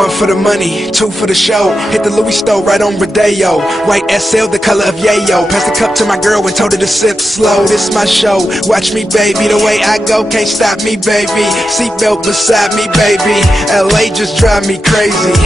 One for the money, two for the show. Hit the Louis store right on Rodeo. White SL, the color of yayo. Pass the cup to my girl and told her to sip slow. This my show. Watch me, baby. The way I go can't stop me, baby. Seatbelt beside me, baby. LA just drive me crazy.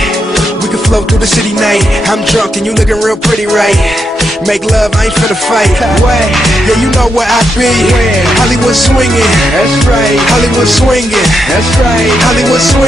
We can flow through the city night. I'm drunk and you looking real pretty, right? Make love, I ain't finna fight. Way. Yeah, you know where I be. Hollywood swinging. That's right. Hollywood swinging. That's right. Hollywood swinging.